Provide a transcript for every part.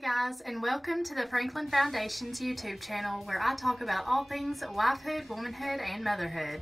Hey guys, and welcome to the Franklin Foundation's YouTube channel where I talk about all things wifehood, womanhood, and motherhood.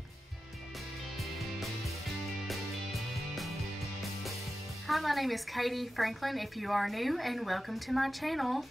Hi, my name is Katie Franklin if you are new, and welcome to my channel.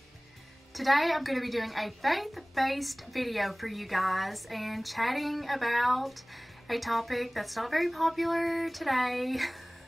Today I'm going to be doing a faith-based video for you guys and chatting about a topic that's not very popular today,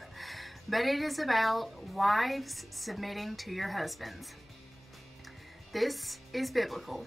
but it is about wives submitting to your husbands. This is biblical.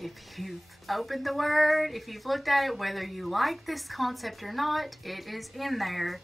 If you've opened the word, if you've looked at it, whether you like this concept or not, it is in there.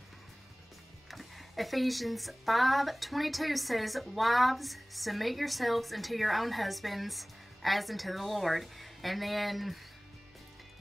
Ephesians 5:22 says, "Wives, submit yourselves unto your own husbands as unto the Lord." And then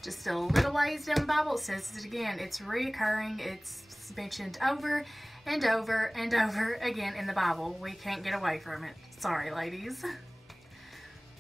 just a little ways down the Bible, it says it again. It's reoccurring. It's mentioned over and over and over again in the Bible. We can't get away from it. Sorry, ladies.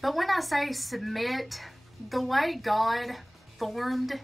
But when I say submit, the way God formed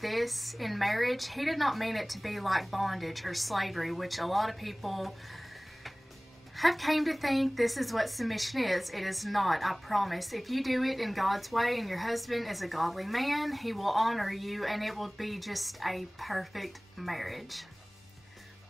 this in marriage, He did not mean it to be like bondage or slavery, which a lot of people have came to think this is what submission is. It is not, I promise. If you do it in God's way and your husband is a godly man, he will honor you and it will be just a perfect marriage.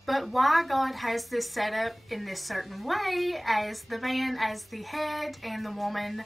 But why God has this set up in this certain way as the man as the head and the woman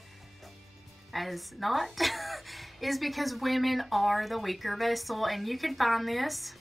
as not is because women are the weaker vessel and you can find this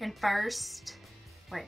in first wait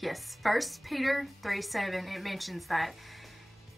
yes first peter 3 7 it mentions that.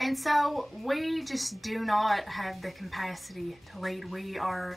And so we just do not have the capacity to lead. We are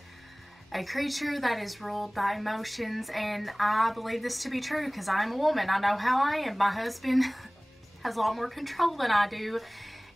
a creature that is ruled by emotions and i believe this to be true because i'm a woman. I know how i am. My husband has a lot more control than i do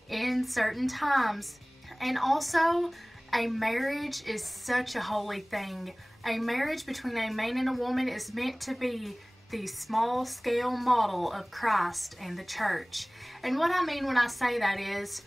in certain times and also, a marriage is such a holy thing. A marriage between a man and a woman is meant to be the small scale model of Christ and the church. And what I mean when I say that is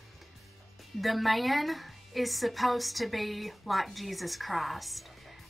the man is supposed to be like Jesus Christ,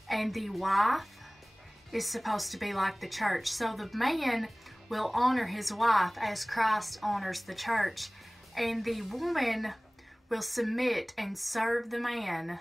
and the wife is supposed to be like the church. So the man will honor his wife as Christ honors the church, and the woman will submit and serve the man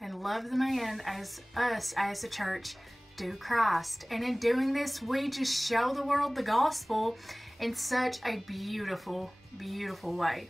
and love the man as us as a church do Christ. And in doing this, we just show the world the gospel in such a beautiful, beautiful way.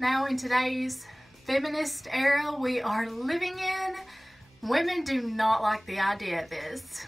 Now, in today's feminist era we are living in, women do not like the idea of this.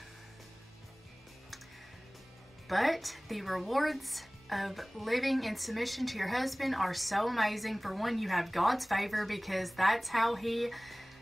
But the rewards of living in submission to your husband are so amazing. For one, you have God's favor because that's how He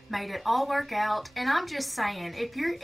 made it all work out. And I'm just saying, if you're,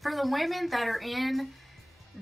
for the women that are in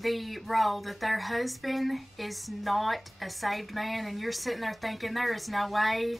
the role that their husband is not a saved man and you're sitting there thinking there is no way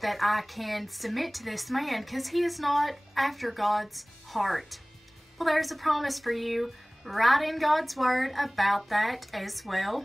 that I can submit to this man because he is not after God's heart. Well, there's a promise for you right in God's word about that as well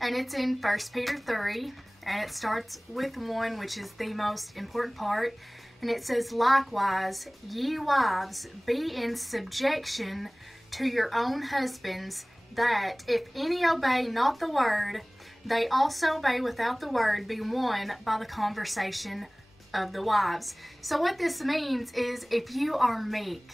and it's in 1 Peter 3 and it starts with 1 which is the most important part. And it says likewise ye wives be in subjection to your own husbands that if any obey not the word they also obey without the word be won by the conversation of the wives. So what this means is if you are meek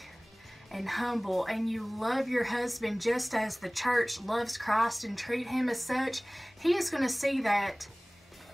and humble and you love your husband just as the church loves Christ and treat him as such, he is going to see that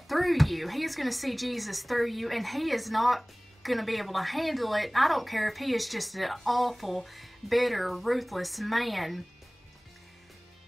through you. He is going to see Jesus through you and he is not going to be able to handle it. I don't care if he is just an awful, bitter, ruthless man.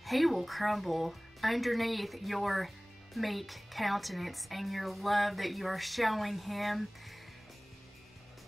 He will crumble underneath your meek countenance and your love that you are showing him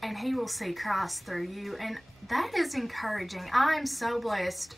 and he will see Christ through you. And that is encouraging. I am so blessed.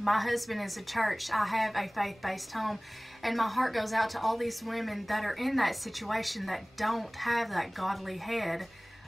My husband is a church. I have a faith-based home. And my heart goes out to all these women that are in that situation that don't have that godly head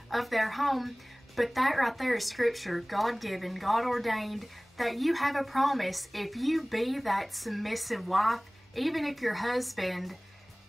of their home. But that right there is scripture, God-given, God-ordained, that you have a promise. If you be that submissive wife, even if your husband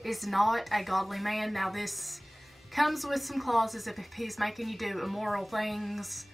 is not a godly man, now this comes with some clauses if, he's making you do immoral things,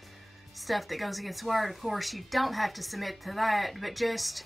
stuff that goes against the word. Of course, you don't have to submit to that, but just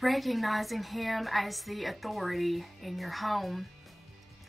recognizing him as the authority in your home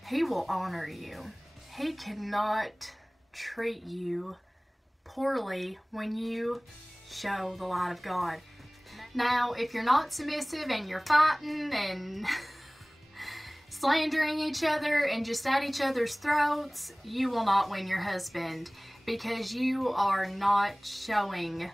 He will honor you. He cannot treat you poorly when you show the light of God. Now, if you're not submissive and you're fighting and slandering each other and just at each other's throats, you will not win your husband because you are not showing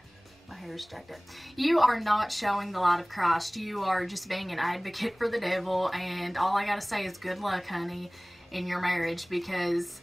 my hair is jacked up. You are not showing the light of Christ. You are just being an advocate for the devil and all I gotta say is good luck, honey, in your marriage because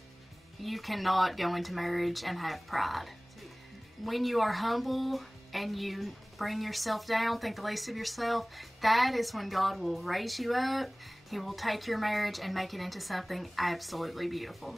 you cannot go into marriage and have pride. When you are humble and you bring yourself down, think the least of yourself, that is when God will raise you up. He will take your marriage and make it into something absolutely beautiful.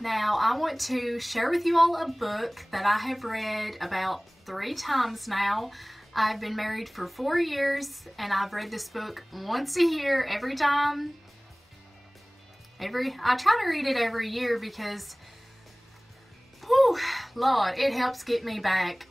Now, I want to share with you all a book that I have read about three times now. I've been married for four years and I've read this book once a year every time. Every I try to read it every year because whew, Lord, it helps get me back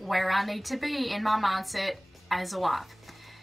where I need to be in my mindset as a wife.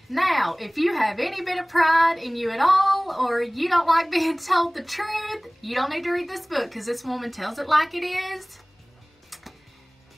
Now, if you have any bit of pride in you at all, or you don't like being told the truth, you don't need to read this book because this woman tells it like it is.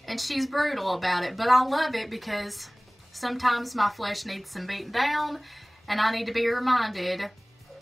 And she's brutal about it, but I love it because sometimes my flesh needs some beating down and I need to be reminded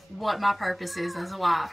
what my purpose is as a wife.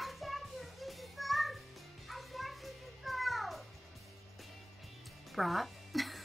Right.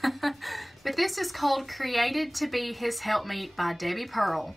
but this is called Created to Be His Helpmeet by Debbie Pearl.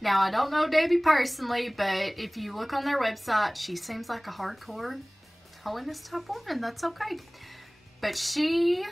Now, I don't know Debbie personally, but if you look on their website, she seems like a hardcore holiness type woman. That's okay. But she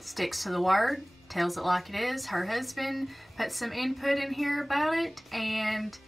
sticks to the word, tells it like it is. Her husband put some input in here about it, and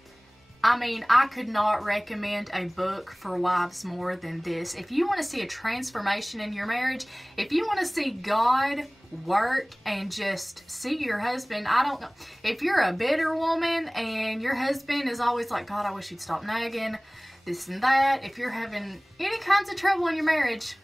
I mean, I could not recommend a book for wives more than this. If you want to see a transformation in your marriage, if you want to see God work and just see your husband, I don't know. If you're a bitter woman and your husband is always like, God, I wish you'd stop nagging, this and that. If you're having any kinds of trouble in your marriage,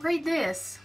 read this.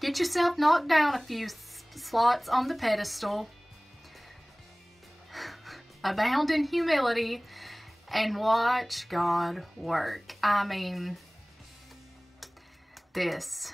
Get yourself knocked down a few slots on the pedestal abound in humility, and watch God work. I mean, this.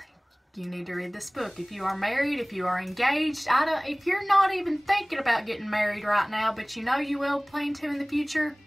You need to read this book. If you are married, if you are engaged, I don't, if you're not even thinking about getting married right now, but you know you will plan to in the future,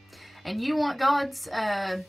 and you want God's uh,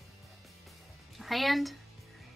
hand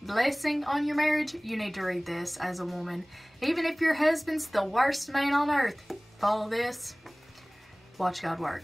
blessing on your marriage, you need to read this as a woman. Even if your husband's the worst man on earth, follow this. Watch God work.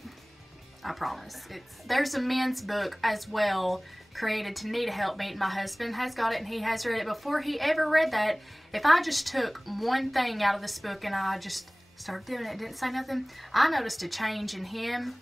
I promise. It's There's a men's book as well created to need a helpmeet. My husband has got it and he has read it. Before he ever read that, if I just took one thing out of this book and I just started doing it, didn't say nothing, I noticed a change in him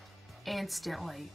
instantly.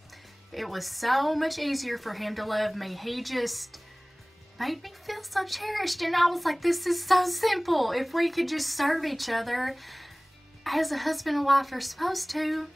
It was so much easier for him to love me. He just made me feel so cherished and I was like, this is so simple. If we could just serve each other as a husband and wife are supposed to,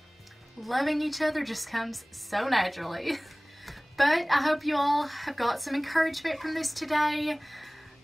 loving each other just comes so naturally. but I hope you all have got some encouragement from this today.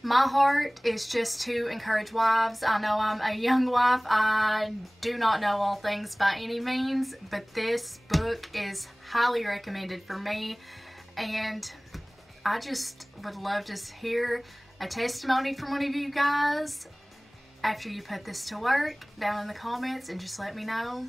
My heart is just to encourage wives. I know I'm a young wife. I do not know all things by any means, but this book is highly recommended for me. And I just would love to hear a testimony from one of you guys after you put this to work down in the comments and just let me know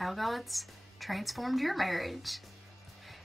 how God's transformed your marriage.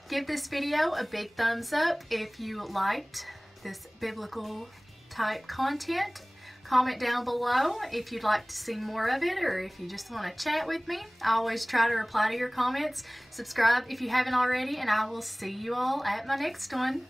Give this video a big thumbs up if you liked this biblical type content. Comment down below if you'd like to see more of it or if you just want to chat with me. I always try to reply to your comments. Subscribe if you haven't already and I will see you all at my next one.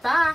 Bye!